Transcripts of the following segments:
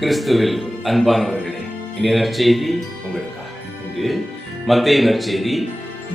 கிறிஸ்துவில் அன்பானவர்களே இனிய நற்செய்தி உங்களுக்காக. இன்று மத்திய நற்செய்தி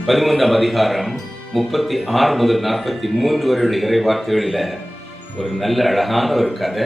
பதிமூன்றாம் அதிகாரம் முப்பத்தி ஆறு முதல் நாற்பத்தி மூன்று வரையுள்ள இறை வார்த்தைகளில ஒரு நல்ல அழகான ஒரு கதை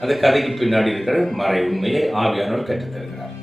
அந்த கதைக்கு பின்னாடி இருக்கிற மறை உண்மையை ஆவியானவர் கற்றுத்தருகிறார்.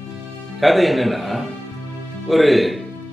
கதை என்னன்னா ஒரு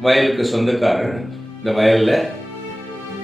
வயலுக்கு சொந்தக்காரர் இந்த வயல்ல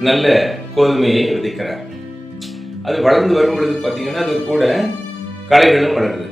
நல்ல கோதுமையை விதைக்கிறார். அது வளர்ந்து வரும் பொழுது பார்த்தீங்கன்னா அது கூட களைகளும் வளருது.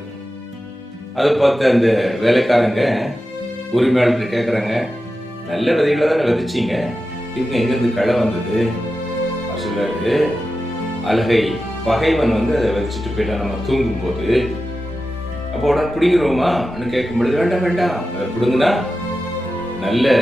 அதை பார்த்த அந்த வேலைக்காரங்க உரிமையாளர்கிட்ட கேட்குறாங்க நல்ல விதைகளை தானே விதைச்சிங்க? இதுக்கு எங்கேருந்து களை வந்தது? சொல்றாரு அழகை பகைவன் வந்து அதை வச்சுட்டு போயிட்டான். நம்ம தூங்கும்போது. அப்போ உடனே பிடிங்கிறோமான்னு கேட்கும் பொழுது வேண்டாம் வேண்டாம். அதை பிடுங்குனா நல்ல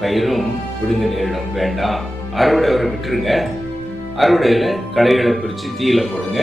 பயிரும் பிடுங்க நேரிடும். வேண்டாம். அறுவடை வரை விட்டுருங்க. அறுவடையில் களைகளை பிரித்து தீயில போடுங்க.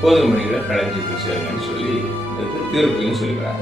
கோதுமை மணிகளை களைஞ்சி சேருங்கன்னு சொல்லி அதுக்கு தீர்ப்பையும் சொல்கிறார்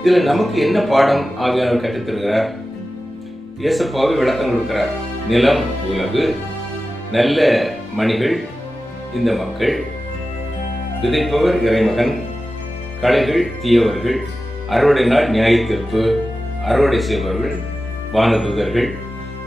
இதில் நமக்கு என்ன பாடம் ஆகியவர் கற்றுத்தருகிறார் இயேசப்பாவை விளக்கம் கொடுக்கிறார். நிலம் உலகு நல்ல மணிகள் இந்த மக்கள் விதைப்பவர் இறைமகன் கலைகள் தீயவர்கள் அறுவடை நாள் நியாய அறுவடை செய்பவர்கள் வானதூதர்கள்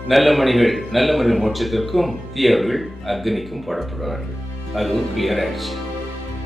நல்ல மணிகள் நல்ல மணி மோட்சத்திற்கும் தீயவர்கள் அக்னிக்கும் போடப்படுவார்கள். அதுவும் கிளியர் ஆயிடுச்சு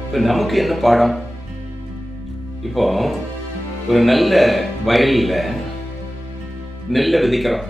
இப்போ நமக்கு என்ன பாடம்? இப்போ ஒரு நல்ல வயல்ல நெல்லை விதைக்கிறோம்.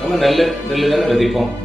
நம்ம நல்ல நெல் தானே விதைப்போம்.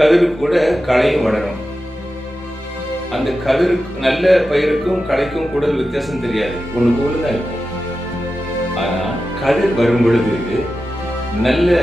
கதிர் கூட களையும் வளரும். அந்த கதிருக்கு நல்ல பயிருக்கும் களைக்கும் கூட வித்தியாசம் தெரியாது. ஒண்ணு போல தான் இருக்கும். ஆனா கதிர் வரும் பொழுது நல்ல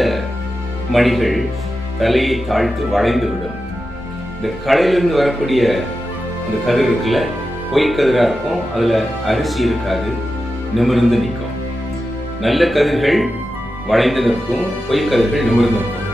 மணிகள் தலையை தாழ்த்து வளைந்து விடும். இந்த களையிலிருந்து வரக்கூடிய அந்த கதிர் இருக்குல்ல கதிரா இருக்கும். அதுல அரிசி இருக்காது நிமிர்ந்து நிற்கும். நல்ல கதிர்கள் வளைந்து நிற்கும் பொய்க்கதிர்கள் நிமிர்ந்து நிற்கும்.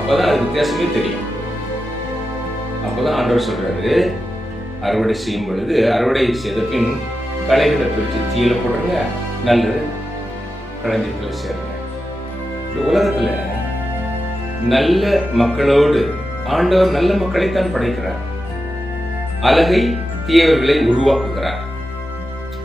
அப்பதான் அது வித்தியாசமே தெரியும். அப்பதான் ஆண்டவர் சொல்றாரு அறுவடை செய்யும் பொழுது அறுவடை செய்த பின் களைகளை பிரித்து தீயில போடுங்க நல்லது. களஞ்சியத்துல சேருங்க. இந்த உலகத்துல நல்ல மக்களோடு ஆண்டவர் நல்ல மக்களைத்தான் படைக்கிறார். அழகை தீயவர்களை உருவாக்குகிறார்.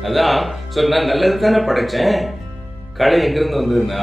அதான் சொன்னா நல்லது தானே படைச்சேன். களை எங்கிருந்து வந்ததுன்னா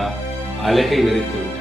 அழகை விதைத்து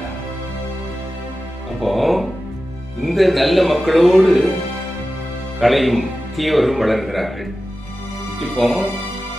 அப்போ இந்த நல்ல மக்களோடு களையும் தீவரும் வளர்கிறார்கள். இப்போ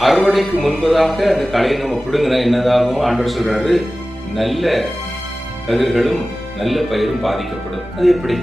அறுவடைக்கு முன்பதாக அந்த களையை நம்ம பிடுங்கினா என்னதாகும்? ஆண்டவர் சொல்றாரு நல்ல கதிர்களும் நல்ல பயிரும் பாதிக்கப்படும். அது எப்படி?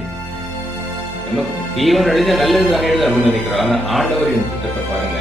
நமக்கு தீவன் எழுத நல்லது தானே அப்படின்னு நினைக்கிறோம். ஆனா ஆண்டவரின் திட்டத்தை பாருங்க.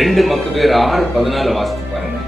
ரெண்டு மக்கு பேர் ஆறு பதினாலு வாசித்து பாருங்க.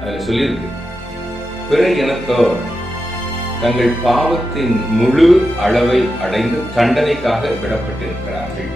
அதுல சொல்லியிருக்கு பிற இனத்தோ தங்கள் பாவத்தின் முழு அளவை அடைந்து தண்டனைக்காக விடப்பட்டிருக்கிறார்கள்.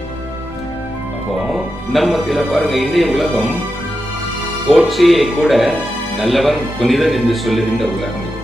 அப்போ நம்ம சில பாருங்க இன்றைய உலகம் கோட்சையை கூட நல்லவன் புனிதன் என்று சொல்லுகின்ற உலகம் இது.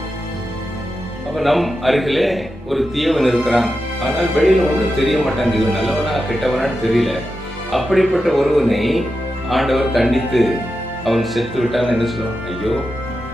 அப்ப நம் அருகிலே ஒரு தீயவன் இருக்கிறான். ஆனால் வெளியில ஒன்றும் தெரிய மாட்டாங்க இவன் நல்லவனா கெட்டவனான்னு தெரியல. அப்படிப்பட்ட ஒருவனை ஆண்டவர் தண்டித்து அவன் செத்து விட்டான்னு என்ன சொல்லுவான். ஐயோ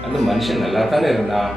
அந்த மனுஷன் நல்லா தானே இருந்தான்.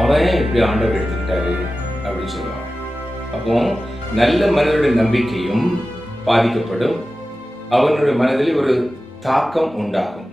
அவன் ஏன் இப்படி ஆண்டவர் எடுத்துக்கிட்டாரு அப்படின்னு சொல்லுவான் அப்போ நல்ல மனிதனுடைய நம்பிக்கையும் பாதிக்கப்படும். அவனுடைய மனதில் ஒரு தாக்கம் உண்டாகும்.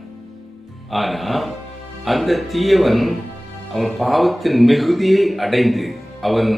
ஆனா அந்த தீயவன் அவன் பாவத்தின் மிகுதியை அடைந்து அவன்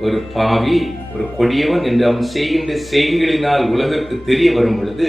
ஒரு பாவி ஒரு கொடியவன் என்று அவன் செய்கின்ற செய்திகளினால் உலகிற்கு தெரிய வரும் பொழுது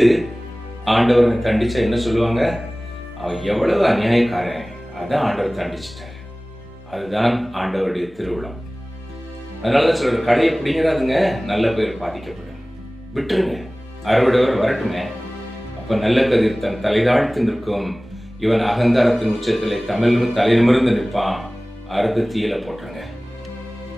ஆண்டவரை தண்டிச்சா என்ன சொல்லுவாங்க? அவன் எவ்வளவு அநியாயக்காரன். அதான் ஆண்டவர் தண்டிச்சிட்டார். அதுதான் ஆண்டவருடைய திருவிழம் அதனாலதான் சொல்ற கடையை பிடிங்கிறாதுங்க நல்ல பேர் பாதிக்கப்படும். விட்டுருங்க. அறுவடைவர் வரட்டுமே. அப்ப நல்ல கதிர் தன் தலைதாழ்த்து நிற்கும். இவன் அகங்காரத்தின் உச்சத்திலே தமிழ் தலை நிமிர்ந்து நிற்பான். அறுத்து தீயில போட்டுருங்க.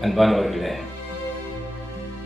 அன்பானவர்களே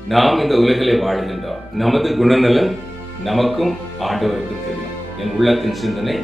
நாம் இந்த உலகிலே வாழுகின்றோம். நமது குணநலன் நமக்கும் ஆண்டவருக்கும் தெரியும். என் உள்ளத்தின் சிந்தனை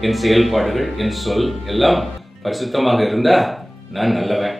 என் செயல்பாடுகள் என் சொல் எல்லாம் பரிசுத்தமாக இருந்தா நான் நல்லவன்.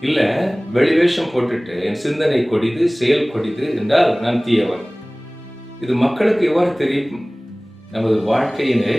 இல்லை வெளிவேஷம் போட்டுட்டு என் சிந்தனை கொடிது செயல் கொடிது என்றால் நான் தீயவன். இது மக்களுக்கு எவ்வாறு தெரியும்? நமது வாழ்க்கையிலே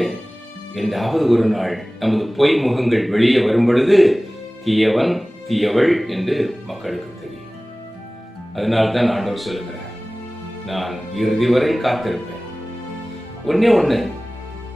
என்றாவது ஒரு நாள் நமது பொய் முகங்கள் வெளியே வரும் பொழுது தீயவன் தீயவள் என்று மக்களுக்கு தெரியும். அதனால்தான் ஆண்டவர் சொல்லுகிறார் நான் இறுதி வரை காத்திருப்பேன். ஒன்னே ஒன்று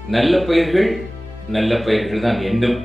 நல்ல பயிர்கள் நல்ல பயிர்கள் தான் என்றும்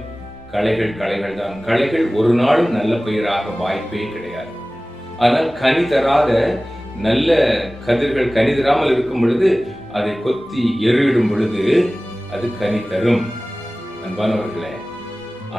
களைகள் களைகள் தான். களைகள் ஒரு நாளும் நல்ல பயிராக வாய்ப்பே கிடையாது. ஆனால் கனி தராத நல்ல கதிர்கள் கனி தராமல் இருக்கும் பொழுது அதை கொத்தி எருவிடும் பொழுது அது கனி தரும். அன்பானவர்களே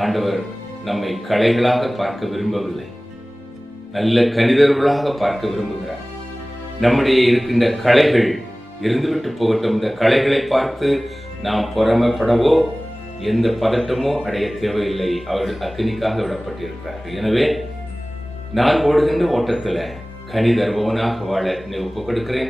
ஆண்டவர் நம்மை களைகளாக பார்க்க விரும்பவில்லை. நல்ல கணிதர்களாக பார்க்க விரும்புகிறார். நம்முடைய இருக்கின்ற களைகள் இருந்துவிட்டு போகட்டும். இந்த களைகளை பார்த்து நாம் பொறாமப்படவோ எந்த பதட்டமோ அடைய தேவையில்லை. அவர்கள் அக்னிக்காக விடப்பட்டிருக்கிறார்கள். எனவே நான் ஓடுகின்ற ஓட்டத்துல கனி தருபவனாக வாழ என்னை ஒப்புக் கொடுக்கிறேன்.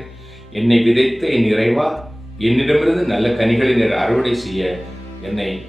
என்னை விதைத்த என் இறைவா என்னிடமிருந்து நல்ல கனிகளை நீர் அறுவடை செய்ய என்னை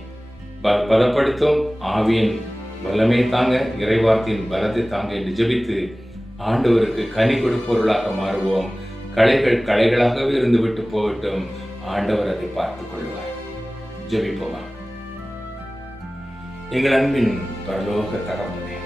ப- பதப்படுத்தும் ஆவியின் வல்லமை தாங்க இறைவார்த்தையின் பலத்தை தாங்க என்று ஆண்டவருக்கு கனி கொடுப்பவர்களாக மாறுவோம். களைகள் களைகளாகவே இருந்து விட்டு போகட்டும். ஆண்டவர் அதை பார்த்துக் கொள்வார். ஜபிப்போமா? எங்கள் அன்பின் பரலோக தகவலே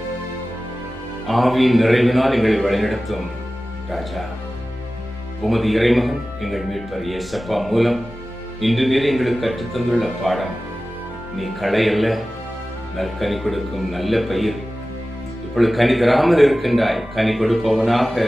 ஆவியின் நிறைவினால் எங்களை வழிநடத்தும் ராஜா. உமது இறைமகன் எங்கள் மீட்பர் இயேசப்பா மூலம் இன்று நேரம் எங்களுக்கு கற்றுத்தந்துள்ள பாடம். நீ களை அல்ல நற்கனி கொடுக்கும் நல்ல பயிர். இப்பொழுது கனி தராமல் இருக்கின்றாய் கனி கொடுப்பவனாக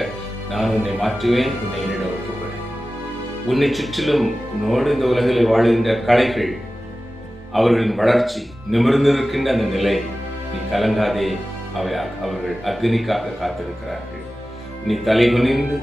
நான் உன்னை மாற்றுவேன் உன்னை என்னிடம் ஒப்புக்கொள்ள உன்னை சுற்றிலும் உன்னோடு இந்த உலகில் வாழுகின்ற கலைகள் அவர்களின் வளர்ச்சி நிமிர்ந்து இருக்கின்ற அந்த நிலை நீ கலங்காதே அவை அவர்கள் அக்னிக்காக காத்திருக்கிறார்கள். நீ தலை குனிந்து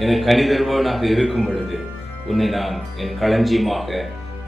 எனக்கு கனி தருபவனாக இருக்கும் பொழுது உன்னை நான் என் களஞ்சியமாக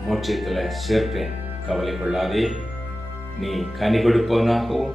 மோட்சத்தில் சேர்ப்பேன். கவலை கொள்ளாதே. நீ கனி கொடுப்பவனாகவும்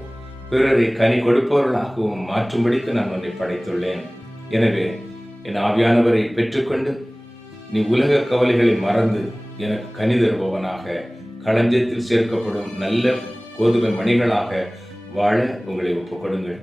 பிறரை கனி கொடுப்பவர்களாகவும் மாற்றும்படிக்கு நான் உன்னை படைத்துள்ளேன். எனவே என் ஆவியானவரை பெற்றுக்கொண்டு நீ உலக கவலைகளை மறந்து எனக்கு கனி தருபவனாக களஞ்சியத்தில் சேர்க்கப்படும் நல்ல கோதுமை மணிகளாக வாழ உங்களை ஒப்புக்கொடுங்கள்.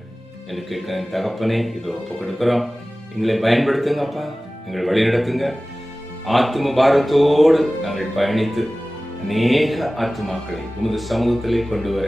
என்று கேட்க தகப்பனே இதை ஒப்புக்கொடுக்கிறோம். எங்களை பயன்படுத்துங்க அப்பா எங்களை வழிநடத்துங்க. ஆத்தும பாரத்தோடு நாங்கள் பயணித்து அநேக ஆத்துமாக்களை உமது சமூகத்திலே கொண்டு வர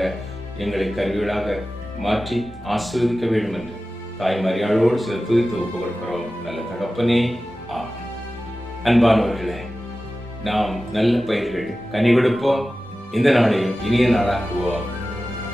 எங்களை கருவிகளாக மாற்றி ஆசீர்வதிக்க வேண்டும் என்று தாய் மரியாளோடு சில துதித்து ஒப்புக் கொடுக்கிறோம் நல்ல தகப்பனே ஆ அன்பானவர்களே நாம் நல்ல பயிர்கள் கனிவெடுப்போம் இந்த நாளையும் இனிய நாளாக்குவோம்.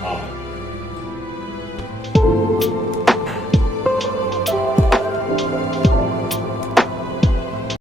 ஆமாம்